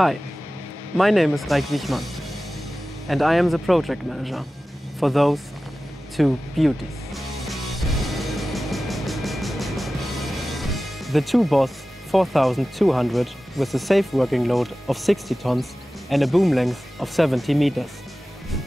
Hi, my name is Raik Wichmann and I am the project manager for those two beauties. The two BOS 4200 with a safe working load of 60 tons and a boom length of 70 meters.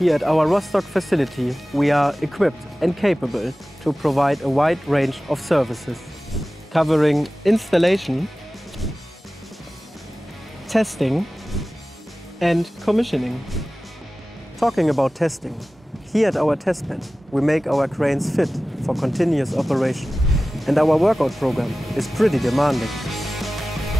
Here at our Rostock facility we are equipped and capable to provide a wide range of services covering installation, testing and commissioning. Talking about testing, here at our test bed we make our cranes fit for continuous operation and our workout program is pretty demanding.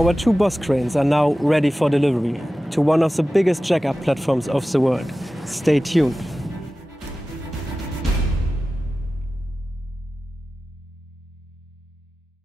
Our two BOS cranes are now ready for delivery to one of the biggest jack-up platforms of the world. Stay tuned.